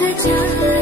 kejar